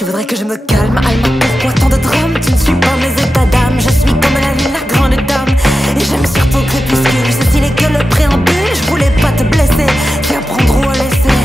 que je me calme? Alma, pourquoi tant de drames Tu ne suis pas mes états d'âme. Je suis comme la lune, la grande dame. Et j'aime surtout crépuscule. Ceci n'est que le préambule. Je voulais pas te blesser. Tiens, prendre ou laisser.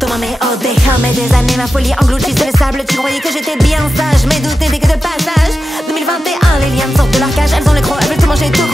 Tómame oh déjame des années, ma folie engloutie sur le sable. Tu croyais que j'étais bien sage, mais d'où t'étais que de passage. 2021, les liens sortent de leur cage, elles ont le croc, elles veulent tout manger, tout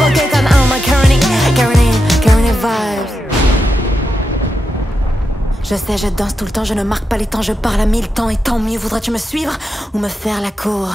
Je sais, je danse tout le temps, je ne marque pas les temps, je parle à mille temps et tant mieux voudrais-tu me suivre ou me faire la cour?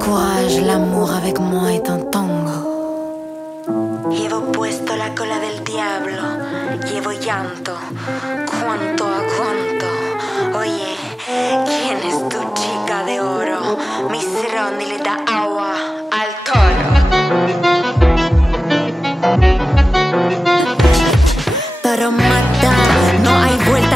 Courage, l'amour avec moi est un tango. Puesto la cola del diablo. Oye, ¿quién es tu chica de oro?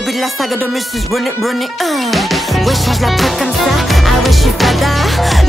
Début de la saga de Mrs. Run It, Run It. uh. Change la preuve comme ça. Ah ouais, je suis fada.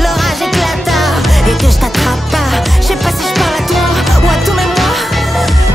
L'orage éclata. Et que je t'attrape pas. Je sais pas si je parle à toi ou à tous mes mois.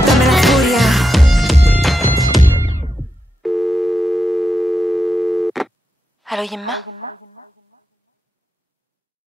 Dame la furia. Allô Yemma?